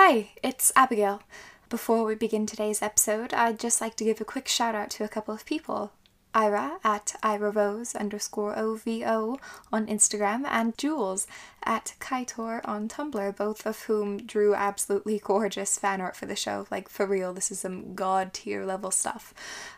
Hi, it's Abigail. Before we begin today's episode, I'd just like to give a quick shout out to a couple of people. Ira at Ira Rose underscore OVO on Instagram and Jules at Kaitor on Tumblr, both of whom drew absolutely gorgeous fan art for the show. Like, for real, this is some god tier level stuff.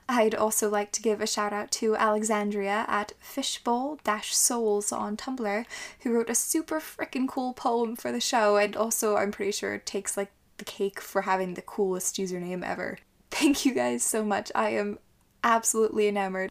I'd also like to give a shout out to Alexandria at Fishbowl Souls on Tumblr, who wrote a super freaking cool poem for the show, and also, I'm pretty sure, takes like the cake for having the coolest username ever. Thank you guys so much. I am absolutely enamored.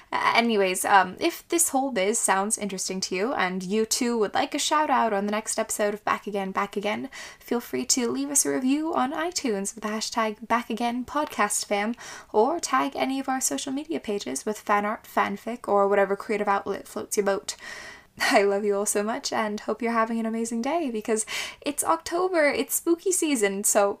Anyways, um, if this whole biz sounds interesting to you and you too would like a shout out on the next episode of Back Again, Back Again, feel free to leave us a review on iTunes with the hashtag Back Again Podcast Fam or tag any of our social media pages with fan art, fanfic, or whatever creative outlet floats your boat. I love you all so much and hope you're having an amazing day because it's October, it's spooky season, so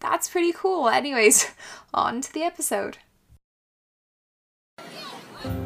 that's pretty cool. Anyways, on to the episode.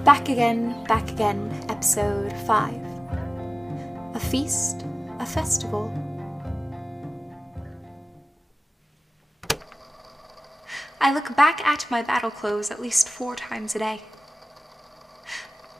Back again, back again, episode 5. A feast, a festival. I look back at my battle clothes at least four times a day.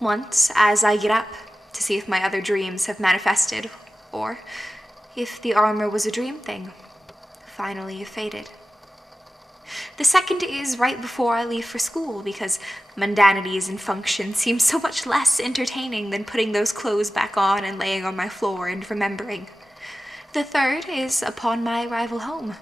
Once, as I get up to see if my other dreams have manifested, or if the armor was a dream thing, finally faded. The second is right before I leave for school because mundanities and function seem so much less entertaining than putting those clothes back on and laying on my floor and remembering. The third is upon my arrival home.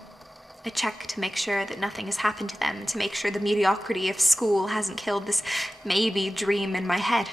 A check to make sure that nothing has happened to them, to make sure the mediocrity of school hasn't killed this maybe dream in my head.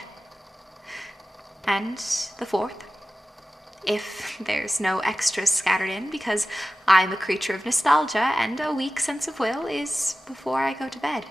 And the fourth if there's no extras scattered in, because I'm a creature of nostalgia and a weak sense of will is before I go to bed.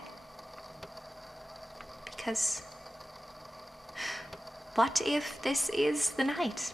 Because what if this is the night?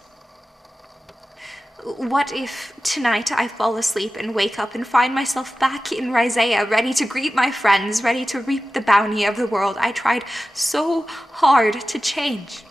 What if tonight I fall asleep and wake up and find myself back in Rhysea, ready to greet my friends, ready to reap the bounty of the world I tried so hard to change?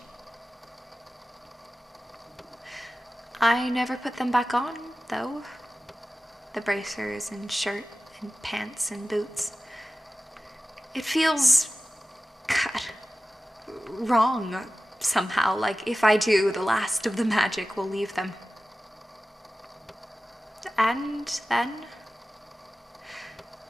I never put them back on, though. The bracers and shirt and pants and boots. It feels. God. wrong somehow, like if I do, the last of the magic will leave them. And then.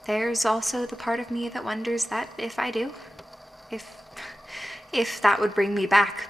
There's also the part of me that wonders that if I do, if. if that would bring me back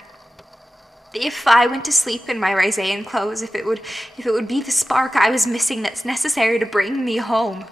if I went to sleep in my Rhysean clothes, if it would if it would be the spark I was missing that's necessary to bring me home.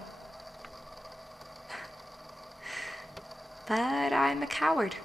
But I'm a coward.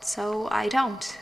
So I don't.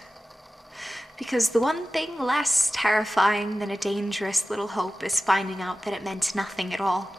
Because the one thing less terrifying than a dangerous little hope is finding out that it meant nothing at all.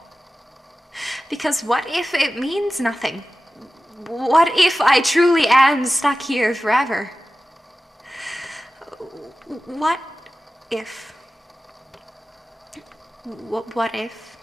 Because what if it means nothing? What if I truly am stuck here forever? What if. What, if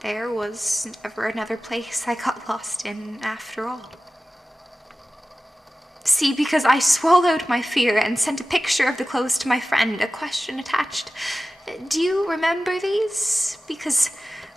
there was ever another place I got lost in after all? See, because I swallowed my fear and sent a picture of the clothes to my friend, a question attached. Do you remember these? Because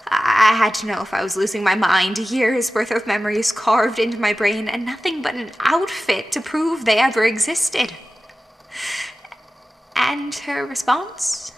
I had to know if I was losing my mind. Years worth of memories carved into my brain, and nothing but an outfit to prove they ever existed. And her response?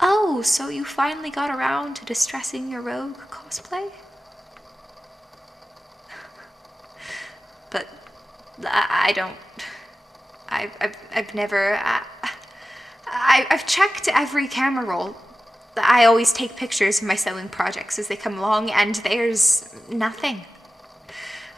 Oh, so you finally got around to distressing your rogue cosplay? But I don't. I've, I've, I've never. I, I, I've checked every camera roll. I always take pictures of my sewing projects as they come along, and there's nothing.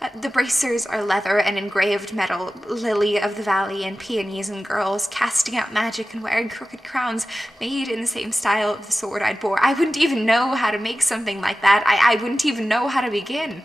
Uh, the bracers are leather and engraved metal, lily of the valley and peonies and girls casting out magic and wearing crooked crowns made in the same style of the sword I'd bore. I wouldn't even know how to make something like that. I, I wouldn't even know how to begin.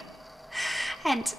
And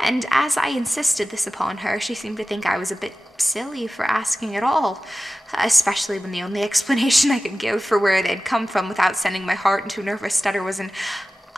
and as I insisted this upon her, she seemed to think I was a bit silly for asking at all, especially when the only explanation I could give for where they'd come from without sending my heart into a nervous stutter was an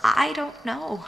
I don't know.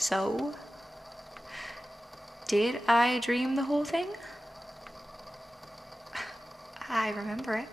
So, did I dream the whole thing? I remember it.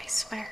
I swear.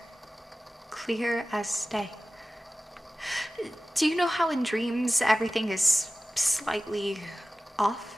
Clear as day. Do you know how in dreams everything is slightly off?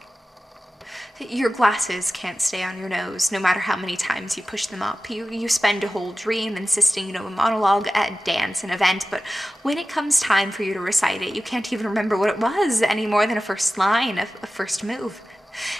Your glasses can't stay on your nose no matter how many times you push them up. You, you spend a whole dream insisting you know a monologue, a dance, an event, but when it comes time for you to recite it, you can't even remember what it was any more than a first line, a, a first move.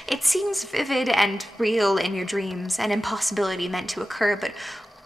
It seems vivid and real in your dreams, an impossibility meant to occur, but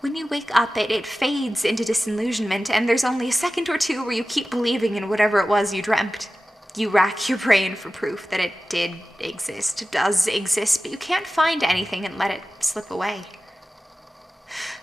when you wake up, it, it fades into disillusionment, and there's only a second or two where you keep believing in whatever it was you dreamt. You rack your brain for proof that it did exist, does exist, but you can't find anything and let it slip away.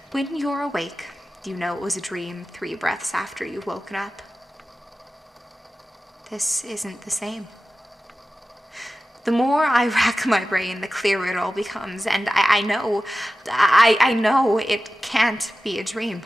When you're awake, you know it was a dream three breaths after you've woken up. This isn't the same. The more I rack my brain, the clearer it all becomes, and I, I know, I, I know it can't be a dream.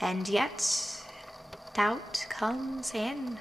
And yet, doubt comes in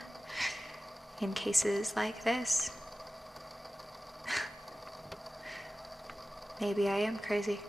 in cases like this. Maybe I am crazy.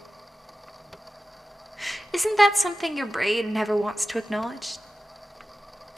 Isn't that something your brain never wants to acknowledge?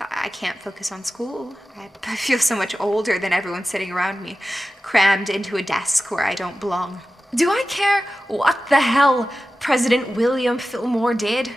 I can't focus on school. I, feel so much older than everyone sitting around me, crammed into a desk where I don't belong. Do I care what the hell President William Fillmore did?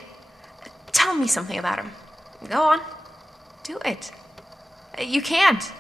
Tell me something about him. Go on do it. You can't.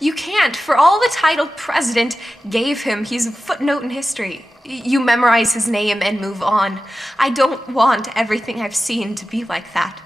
You can't. For all the title president gave him, he's a footnote in history. You memorize his name and move on. I don't want everything I've seen to be like that.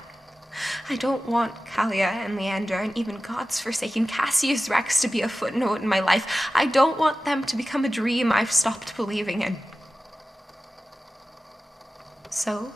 I don't want Kalia and Leander and even God's forsaken Cassius Rex to be a footnote in my life. I don't want them to become a dream I've stopped believing in. So,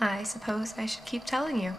I suppose I should keep telling you.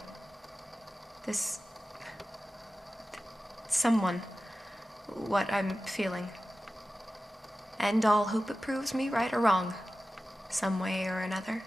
This. someone. what I'm feeling. And I'll hope it proves me right or wrong, some way or another.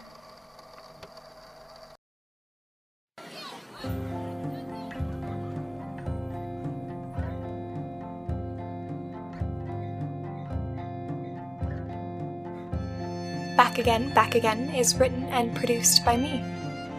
Back Again, Back Again is written and produced by me,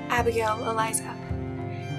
Abigail Eliza.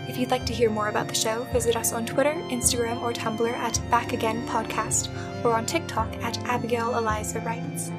If you'd like to hear more about the show, visit us on Twitter, Instagram, or Tumblr at Back Again Podcast, or on TikTok at Abigail Eliza Writes.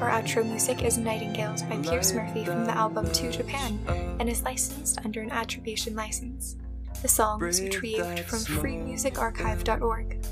Our outro music is Nightingales by Pierce Murphy from the album To Japan and is licensed under an attribution license. The song was retrieved from freemusicarchive.org.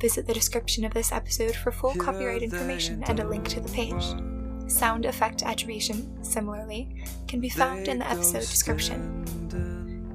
Visit the description of this episode for full copyright information and a link to the page. Sound effect attribution, similarly, can be found in the episode description.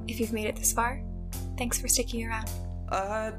If you've made it this far, thanks for sticking around.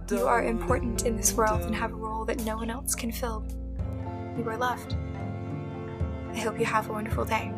You are important in this world and have a role that no one else can fill. You are loved. I hope you have a wonderful day.